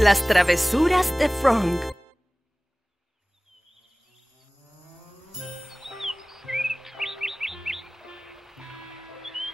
Las travesuras de Frog.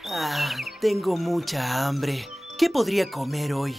Ah, tengo mucha hambre. ¿Qué podría comer hoy?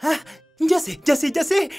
¡Ah! ¡Ya sé, ya sé, ya sé!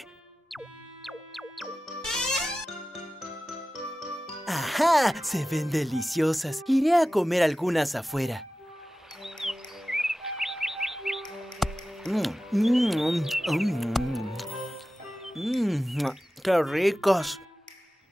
¡Ajá! Se ven deliciosas. Iré a comer algunas afuera. Mm, mm, mm, mm, ¡Qué ricos!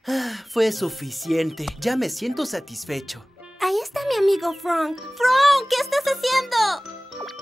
Ah, fue suficiente. Ya me siento satisfecho. Ahí está mi amigo Frank. Frank, ¿qué estás haciendo?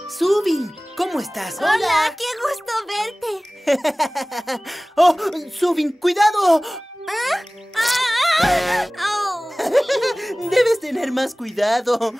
Subin, ¿cómo estás? Hola, qué gusto verte. ¡Oh! ¡Subin, cuidado! ¿Ah? ¡Ah! Tener más cuidado.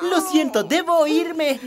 Lo siento, debo irme.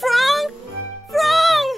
¡Frank! ¡Frank!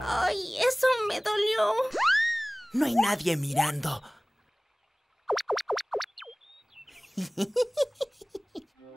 ¡Ay, eso me dolió! No hay nadie mirando.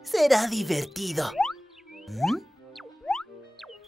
Será divertido. ¿Mm?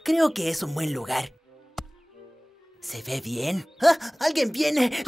Creo que es un buen lugar. Se ve bien. ¡Ah! ¡Alguien viene!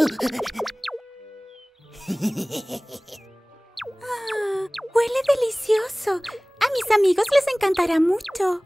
Ah, huele delicioso. A mis amigos les encantará mucho.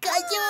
¡Cayó!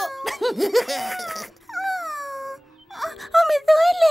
¡Oh, me duele!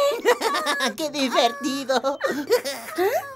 ¡Qué divertido! ¿Ah?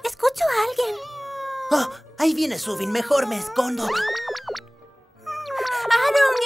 Escucho a alguien. Oh, ahí viene Subin. Mejor me escondo. Aaron,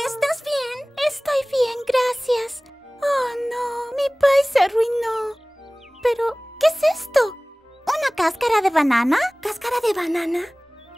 ¿estás bien? Estoy bien, gracias. banana? ¿Cáscara de banana?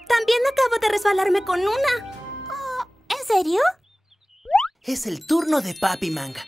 También acabo de resbalarme con una. Oh, ¿En serio? Es el turno de Papi Manga.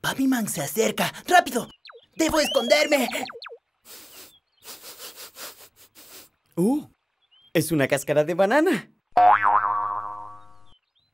Papi Man se acerca. ¡Rápido! ¡Debo esconderme! ¡Uh! Es una cáscara de banana.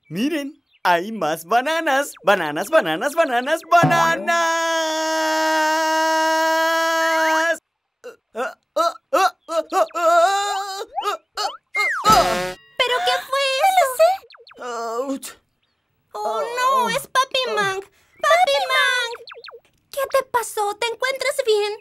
Miren, hay más bananas. Bananas, bananas, bananas, bananas. ¿Pero qué fue eso? Ouch. ¡Oh, no! ¡Es Papi Mang! ¡Papi Mang! ¿Qué te pasó? ¿Te encuentras bien?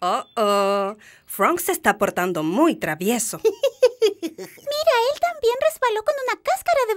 Oh, oh. Frank se está portando muy travieso. Mira, él también resbaló con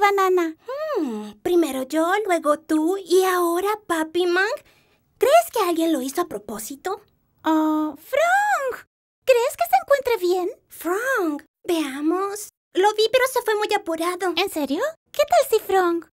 banana. Hmm, primero yo, luego tú y ahora Papi Mang. ¿Crees que alguien lo hizo a propósito? Oh, Frank. ¿Crees que se encuentre bien? Frank, veamos. Lo vi, pero se fue muy apurado. ¿En serio? ¿Qué tal si Frank?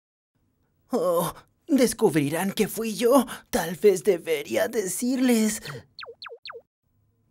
Oh, descubrirán que fui yo. Tal vez debería decirles.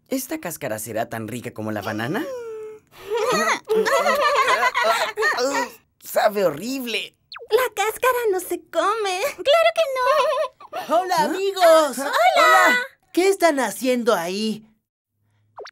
¿Esta cáscara será tan rica como la banana? Sabe horrible. La cáscara no se come. ¡Claro que no! ¡Hola, amigos! ¡Hola! ¿Qué están haciendo ahí?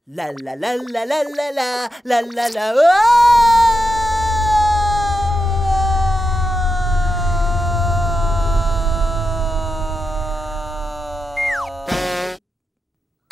La la la la la la la la la la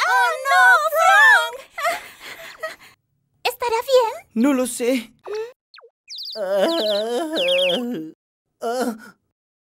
¡Oh, no, Frank! ¿Estará bien? No lo sé.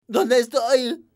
¿Dónde estoy?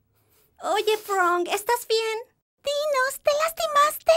Oye, Frank, ¿estás bien? Dinos, ¿te lastimaste?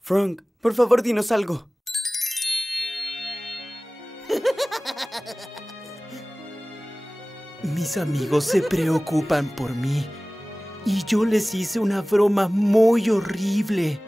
Frank, por favor, dinos algo. Mis amigos se preocupan por mí y yo les hice una broma muy horrible.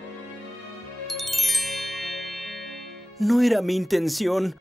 No era mi intención.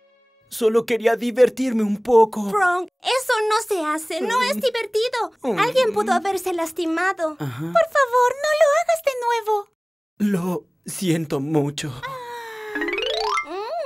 Solo quería divertirme un poco. Frank, eso no se hace. No es divertido. Alguien pudo haberse lastimado. Ajá. Por favor, no lo hagas de nuevo. Lo siento mucho.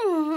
Mm,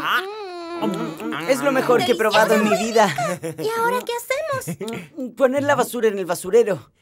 mm. Es lo mejor que he probado en mi vida. ¿Y ahora qué hacemos? Poner la basura en el basurero.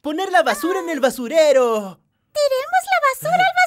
Poner la basura en el basurero. ¡Tiremos la basura al basurero!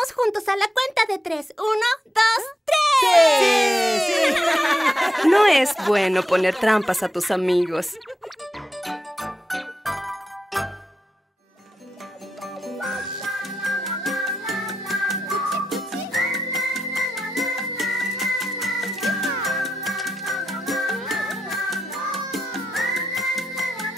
Haremos juntos a la cuenta de tres. Uno, dos, tres. No es bueno poner trampas a tus amigos.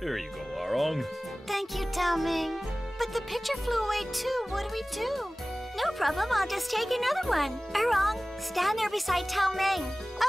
Here you go, Arong. Thank you, Tao Ming. But the picture flew away too. What do we do? No problem. I'll just take another one. Arong, stand there beside Tao Ming.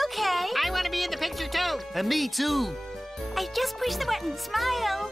Okay. I want to be in the picture too. And me too. I just push the button. Smile.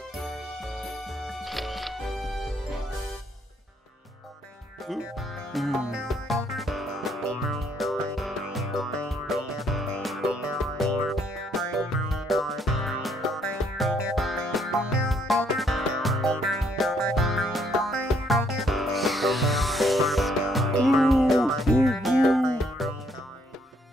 Var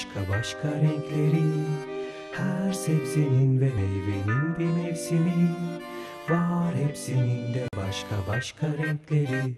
başka başka renkleri. Her sebzenin ve meyvenin bir mevsimi Var. Hepsinin de başka başka renkleri.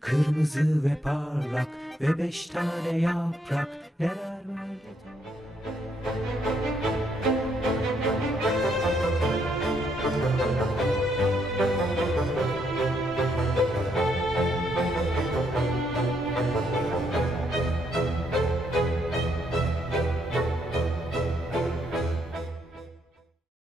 Kırmızı ve parlak ve beş tane yaprak. Neler var detay